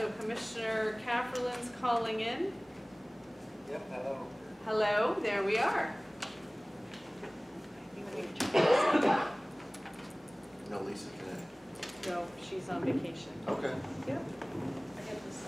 so Commissioner Kafferlin's calling in. Yep, hello. Hello, there we are. No, Lisa can. No, she's on vacation. Okay. Yep. I get this.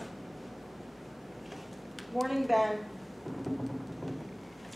Morning, Ben.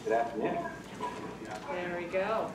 Good afternoon. There we go.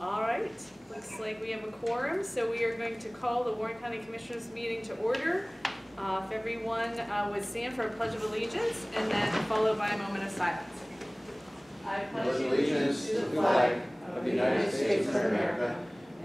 All right, looks like we have a quorum, so we are going to call the Warren County Commissioners meeting to order. Uh, If everyone uh, would stand for a pledge of allegiance and then followed by a moment of silence. I Pledge allegiance to the flag of the United States of America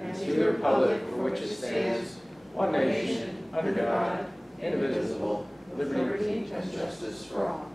and to the republic for which it stands, one nation, under God, indivisible, with liberty and justice for all.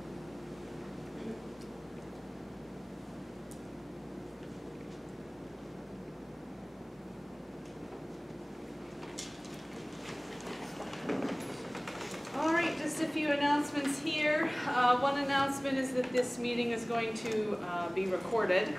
All right, just a few announcements here. Uh, One announcement is that this meeting is going to uh, be recorded.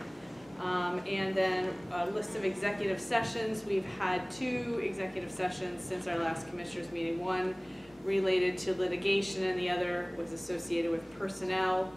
Um, And then a list of executive sessions. We've had two executive sessions since our last commissioners meeting. One related to litigation and the other was associated with personnel.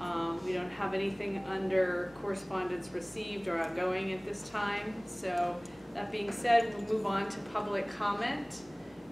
Um, We don't have anything under correspondence received or outgoing at this time. So that being said, we'll move on to public comment.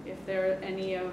If there are any of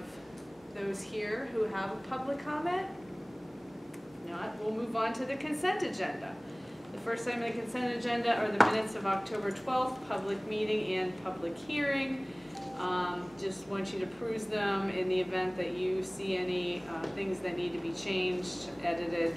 those here who have a public comment? Not, we'll move on to the consent agenda. The first item on the consent agenda are the minutes of October 12th, public meeting and public hearing. Um, Just want you to peruse them in the event that you see any uh, things that need to be changed, edited.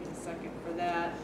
Give me a second for that.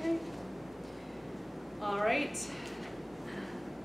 Okay. All right.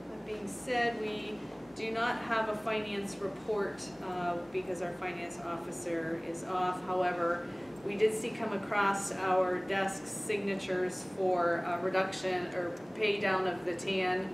That being said, we do not have a finance report uh, because our finance officer is off. However, we did see come across our desk signatures for reduction or pay down of the TAN.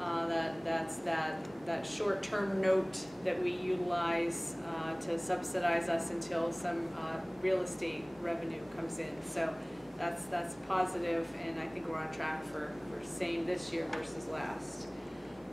Uh, That, that's that, that short-term note that we utilize uh, to subsidize us until some uh, real estate revenue comes in. So that's, that's positive, and I think we're on track for, for same this year versus last.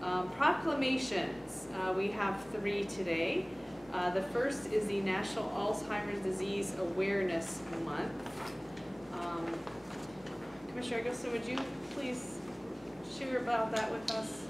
Um, Proclamations, uh, we have three today. Uh, The first is the National Alzheimer's Disease Awareness Month. Um, Commissioner Augusta, would you please share about that with us?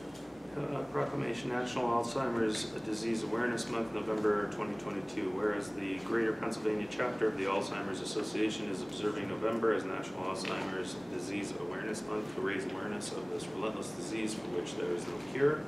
Uh, Proclamation National Alzheimer's Disease Awareness Month, November 2022. Whereas the Greater Pennsylvania chapter of the Alzheimer's Association is observing November as National Alzheimer's Disease Awareness Month to raise awareness of this relentless disease for which there is no cure.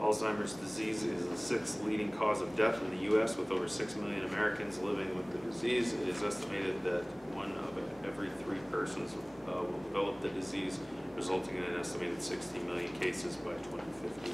Alzheimer's disease is the sixth leading cause of death in the U.S., with over 6 million Americans living with the disease. It is estimated that one of every three persons uh, will develop the disease, resulting in an estimated 60 million cases by 2050.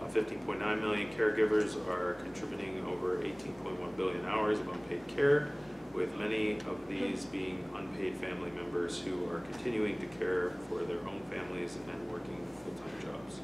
Uh, 15.9 million caregivers are contributing over 18.1 billion hours of unpaid care, with many of these being unpaid family members who are continuing to care for their own families and working full-time jobs.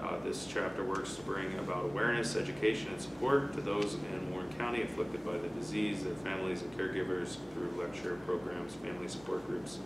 Uh, This chapter works to bring about awareness, education, and support to those in Warren County afflicted by the disease, their families and caregivers through lecture programs, family support groups,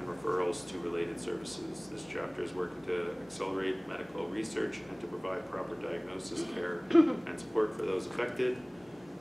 and referrals to related services. This chapter is working to accelerate medical research and to provide proper diagnosis, care, and support for those affected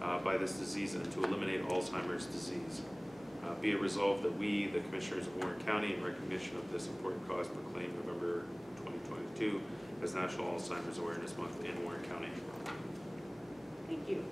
uh, by this disease and to eliminate Alzheimer's disease. Uh, Be it resolved that we, the Commissioners of Warren County, in recognition of this important cause, proclaim November 2022 as National Alzheimer's Awareness Month in Warren County. Thank you.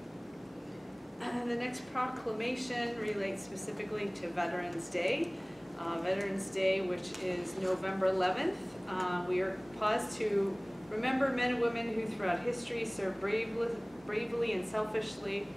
Uh, The next proclamation relates specifically to Veterans Day. Uh, Veterans Day, which is November 11th. Uh, We are paused to remember men and women who throughout history served bravely bravely and selfishly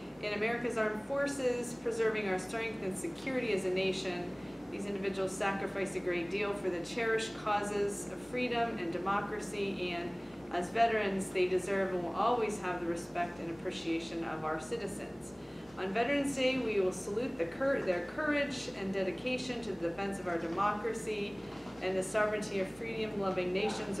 in America's armed forces, preserving our strength and security as a nation. These individuals sacrificed a great deal for the cherished causes of freedom and democracy, and as veterans, they deserve and will always have the respect and appreciation of our citizens. On Veterans Day, we will salute the cour- their courage and dedication to the defense of our democracy and the sovereignty of freedom-loving nations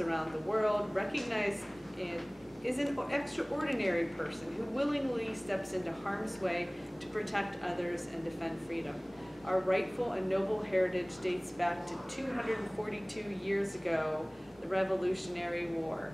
around the world. Recognize and is an extraordinary person who willingly steps into harm's way to protect others and defend freedom. Our rightful and noble heritage dates back to 242 years ago, the Revolutionary War.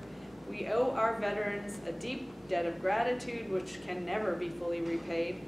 We owe our veterans a deep debt of gratitude which can never be fully repaid.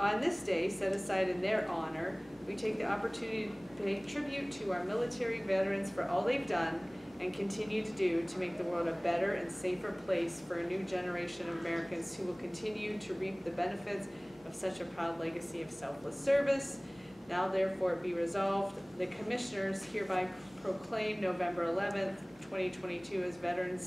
On this day, set aside in their honor, we take the opportunity to pay tribute to our military veterans for all they've done and continue to do to make the world a better and safer place for a new generation of Americans who will continue to reap the benefits of such a proud legacy of selfless service. Now therefore be resolved, the Commissioners hereby proclaim November eleventh, twenty twenty-two as Veterans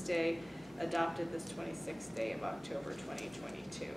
Day, adopted this twenty-sixth day of October twenty twenty-two.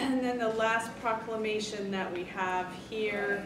And then the last proclamation that we have here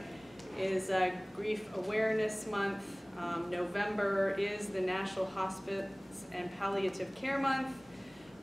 is uh, Grief Awareness Month. Um, November is the National Hospice and Palliative Care Month.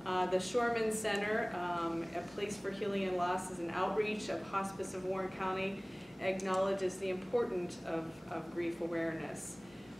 Uh, The Sherman Center, um, a place for healing and loss, is an outreach of Hospice of Warren County, acknowledges the importance of, of grief awareness.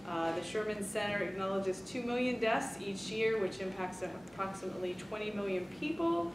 Uh, The Sherman Center acknowledges 2 million deaths each year, which impacts approximately 20 million people.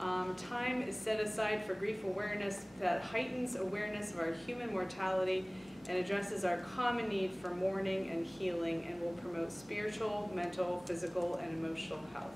Um, Time is set aside for grief awareness that heightens awareness of our human mortality and addresses our common need for mourning and healing and will promote spiritual, mental, physical, and emotional health.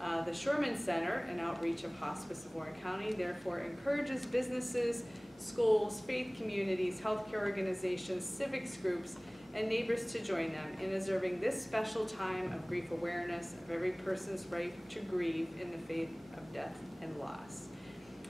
Uh, The Sherman Center, an outreach of Hospice of Warren County, therefore encourages businesses, schools, faith communities, healthcare organizations, civics groups, and neighbors to join them in observing this special time of grief awareness of every person's right to grieve in the faith of death and loss.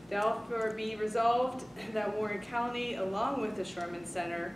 Therefore be resolved that Warren County, along with the Sherman Center,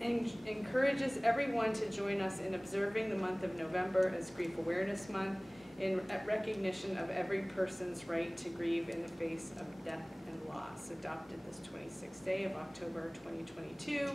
en- encourages everyone to join us in observing the month of November as Grief Awareness Month in recognition of every person's right to grieve in the face of death and loss, adopted this 26th day of October 2022.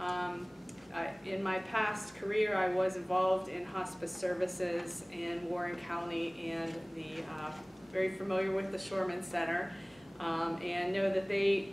Um, I- In my past career, I was involved in hospice services in Warren County and the, uh, very familiar with the Sherman Center, um, and know that they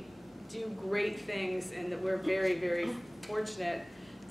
do great things and that we're very, very fortunate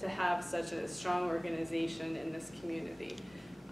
to have such a strong organization in this community.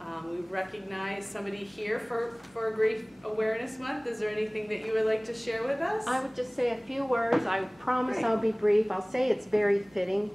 Um, we recognize somebody here for, for Grief Awareness Month. Is there anything that you would like to share with us? I would just say a few words. I promise Great. I'll be brief. I'll say it's very fitting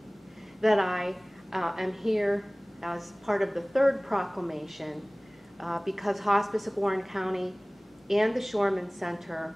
that I uh, am here as part of the third proclamation uh, because Hospice of Warren County and the Sherman Center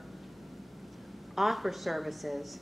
offer services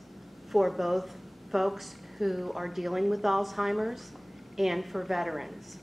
for both folks who are dealing with Alzheimer's and for veterans.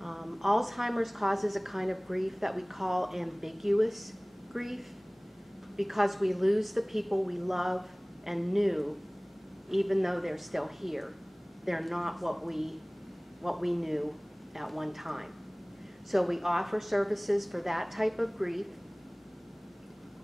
Um, Alzheimer's causes a kind of grief that we call ambiguous grief because we lose the people we love and knew even though they're still here. They're not what we, what we knew at one time. So we offer services for that type of grief.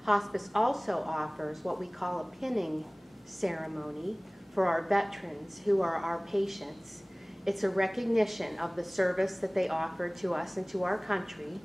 Hospice also offers what we call a pinning ceremony for our veterans who are our patients. It's a recognition of the service that they offer to us and to our country.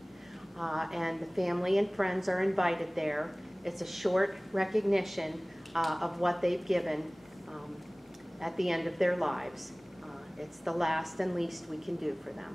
Uh, and the family and friends are invited there. It's a short recognition uh, of what they've given at the end of their lives. Uh, It's the last and least we can do for them.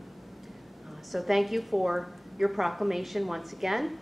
Uh, So thank you for your proclamation once again,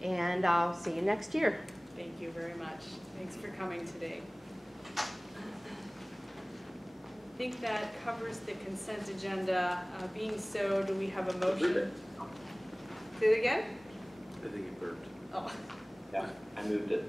and I'll see you next year. Thank you very much. Thanks for coming today. I think that covers the consent agenda. Uh, Being so, do we have a motion? Say it again? I think it burped. Oh, Yeah, I moved it.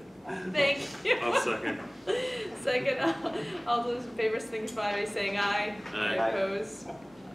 thank you. I'll second. Second, all those in favor signify by saying aye. Aye. Opposed?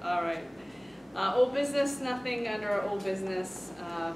All right. Uh, Old business, nothing under our old business. Uh,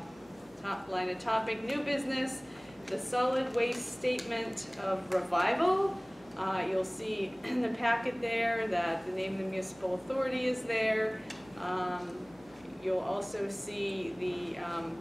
Top line of topic, new business, the solid waste statement of revival. Uh, You'll see in the packet there that the name of the municipal authority is there. Um, You'll also see the um,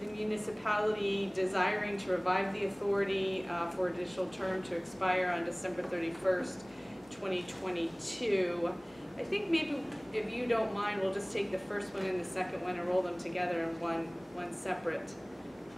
the municipality desiring to revive the authority uh, for additional term to expire on December 31st, 2022. I think maybe, if you don't mind, we'll just take the first one and the second one and roll them together in one, one separate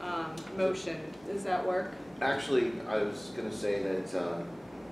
um, motion. Does that work? Actually, I was gonna say that, uh,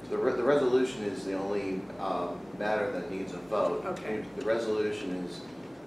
the, re- the resolution is the only, um, matter that needs a vote. Okay. The resolution is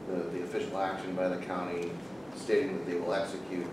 the, the official action by the county stating that they will execute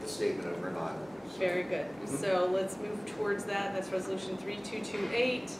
the statement of revival. Very good. So let's move towards that. That's resolution three two two eight,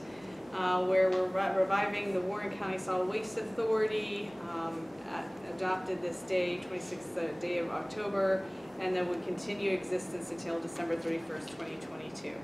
uh, where we're re- reviving the Warren County Solid Waste Authority, um, a- adopted this day, twenty-sixth day of October, and then would continue existence until December thirty-first, twenty twenty-two.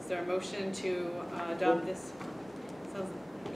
Is there a motion to uh, adopt this? So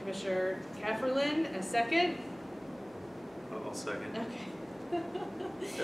Commissioner Kafferlin, a second? I'll I'll second. Okay. And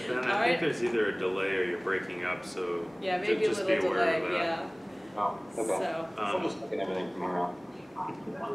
then All I right. think there's either a delay or you're breaking up, so Yeah, ju- maybe a just little be aware of delay, that. yeah. Oh, okay. So, I'll Um, just look at everything from here.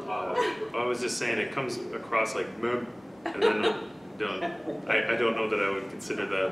Uh, I was just saying, it comes across like "meh," and then don't, I, I don't know that I would consider that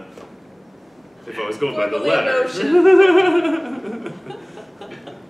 if I was going by the Formally letter.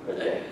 Okay.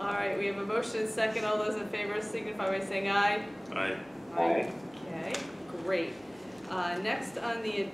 all right, we have a motion and second. All those in favor signify by saying aye. I, Aye. Okay, great. Uh, next on the,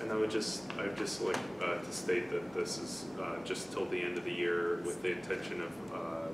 and I would just, I'd just like, uh, to state that this is, uh, just till the end of the year with the intention of, uh,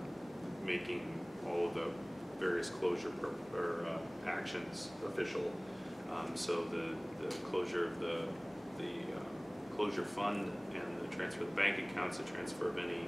making all of the various closure or, uh, actions official. Um, so the, the closure of the, the, uh, closure fund and the transfer of the bank accounts, the transfer of any,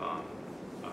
um, uh,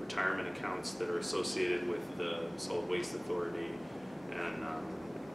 retirement accounts that are associated with the solid waste authority and, um,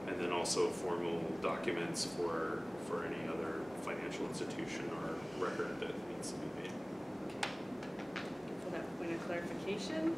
and then also formal documents for, for any other financial institution or record that needs to be made. for that point of clarification.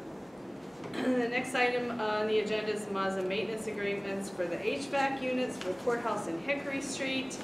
The next item on the agenda is Mazza maintenance agreements for the HVAC units for courthouse in Hickory Street.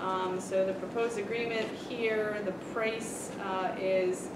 Um, so the proposed agreement here, the price, uh, is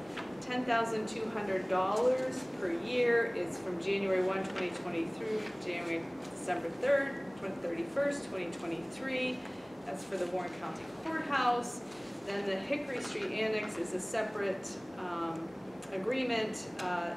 $10,200 per year is from January 1, 2020 through January December 3rd, 31st, 2023. That's for the Warren County Courthouse. Then the Hickory Street Annex is a separate um, agreement uh,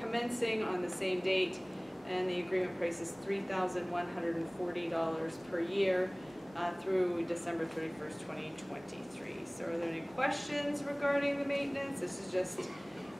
commencing on the same date and the agreement price is $3,140 per year uh, through December 31st, 2023. Are there any questions regarding the maintenance? This is just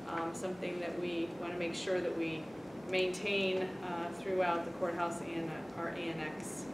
um, something that we want to make sure that we maintain uh, throughout the courthouse and our annex.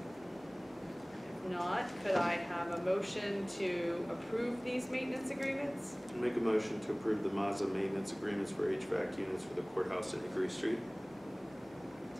If not, could I have a motion to approve these maintenance agreements? Make a motion to approve the Mazza maintenance agreements for HVAC units for the courthouse and Hickory Street.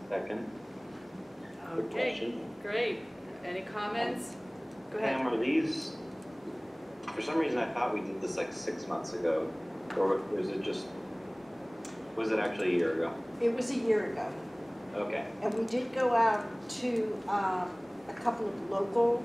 Second. Okay, great. Any comments? Go ahead. Pam, are these for some reason I thought we did this like six months ago, or was it just, was it actually a year ago? It was a year ago, Okay, and we did go out to um, a couple of local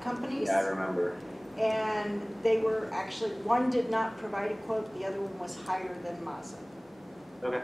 companies. yeah, I remember. And they were actually, one did not provide a quote, the other one was higher than Mazza. Okay.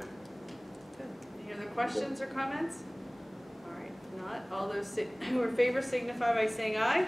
Any other questions or comments? All right, if not, all those si- who are in favor signify by saying aye.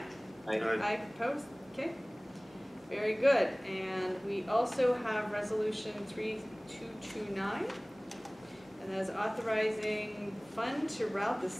I, Aye. Aye, opposed? Okay. Very good. And we also have resolution three two two nine. And that is authorizing fund to route the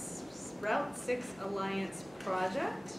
Route Six Alliance project.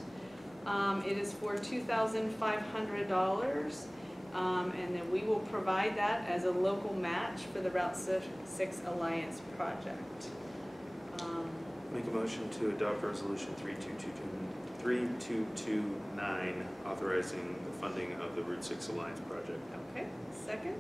Um, it is for two thousand five hundred dollars. Um, and then we will provide that as a local match for the Route Six Alliance project. Um, Make a motion to adopt resolution three two two two, three two two nine, authorizing the funding of the Route Six Alliance project. okay, second?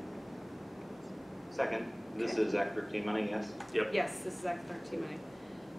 second, this is Act thirteen money, yes? Yep. Yes, this is Act thirteen money.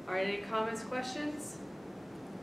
All right, any comments, questions?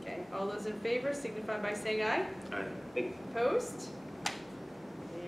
Okay, all those in favor signify by saying aye. Aye. Opposed?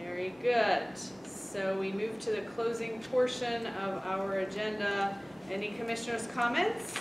Very good. So we move to the closing portion of our agenda. Any commissioners' comments?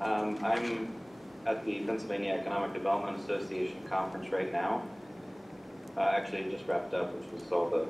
Um, I'm at the Pennsylvania Economic Development Association conference right now. Uh, actually, just wrapped up, which was all the,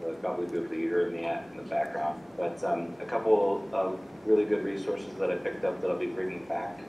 the gobbledygook that you heard in the, in the background. But, um, a couple of really good resources that I picked up that I'll be bringing back,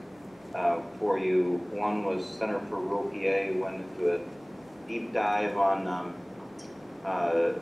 uh, for you. One was Center for Rural PA went into a deep dive on, um, uh,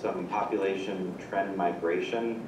some population trend migration,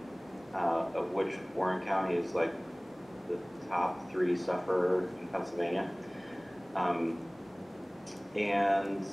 uh, of which Warren County is like top three sufferer in Pennsylvania. Um, and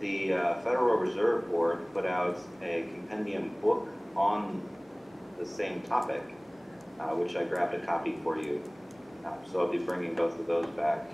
the uh, Federal Reserve Board put out a compendium book on the same topic, uh, which I grabbed a copy for you. Uh, So I'll be bringing both of those back.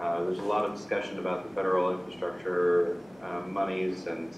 Uh, There's a lot of discussion about the federal infrastructure uh, monies and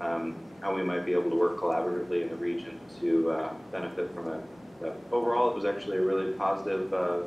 um, how we might be able to work collaboratively in the region to uh, benefit from it. But Overall, it was actually a really positive uh,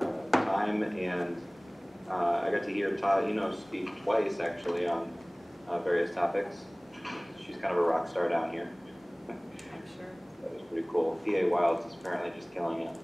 uh, time, and uh, I got to hear Ta Enos speak twice, actually, on uh, various topics. She's kind of a rock star down here. I'm sure. That was pretty cool. PA Wilds is apparently just killing it.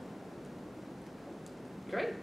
Great.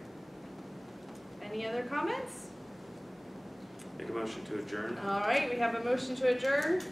Any other comments? Make a motion to adjourn. All right, we have a motion to adjourn.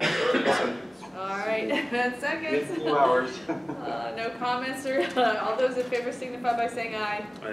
All right, seconds. It's two hours. Uh, no comments or, all those in favor signify by saying aye. Aye.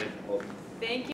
Thank you.